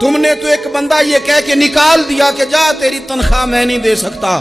तुमने तो एक बंदा ये कह के निकाल दिया कि जा, तेरी तनख्वाह मैं नहीं दे सकता।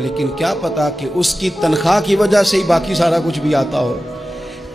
लेकिन क्या पता कि उसकी तनख्वाह की वजह से ही बाकी सारा कुछ भी आता हो।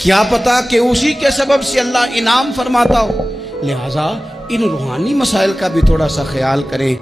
क्या पता कि उसी के सबब से अल्लाह इनाम फरमाता हो। लिहाजा इन रूहानी मसाइल का भी थोड़ा सा ख्याल करें।